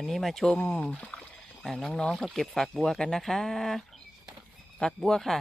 วันนี้มาชมน้องๆเขาเก็บฝักบัวกันนะคะ ฝักบัวค่ะ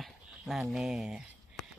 นั่นแน่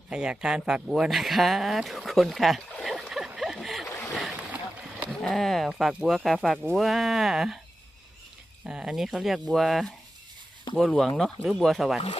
ใครอยากทานฝักบัวนะคะ ทุกคนค่ะฝักบัวค่ะฝักบัวอันนี้เขาเรียกบัวบัวหลวงเนาะหรือบัวสวรรค์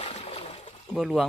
บัวหลวง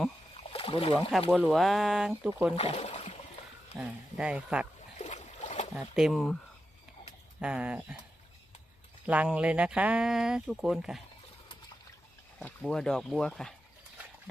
บัวหลวงค่ะบัวหลวงทุกคนค่ะได้ฝักเต็มอ่า ลังเลยนะคะ ทุกคนค่ะฝักบัวดอกบัวค่ะ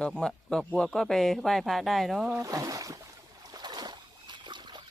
ดอกมะดอกบัวก็ไปไหว้พระได้เนาะค่ะ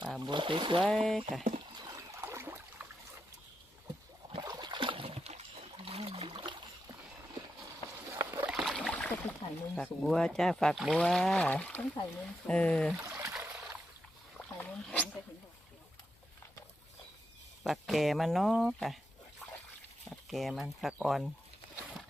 ป่าบัวสวยๆค่ะจะไปถ่ายมุมฝักสูงบัวจ้าฝักบัวต้องถ่ายมุมสูเองอถ่ายมุมสูงจะเห็นดอกเขียวฝักแก่มันเนาะค่ะฝัก แก่มันฝักอ่อน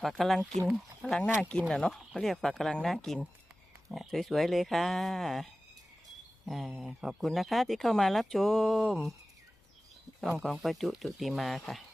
ฝักกำลังกินกำลังน่ากินอะเนาะเขาเรียกฝักกำลังน่ากินเนี่ยสวยๆเลยค่ะขอบคุณนะคะที่เข้ามารับชมช่องของประจุจุติมาค่ะ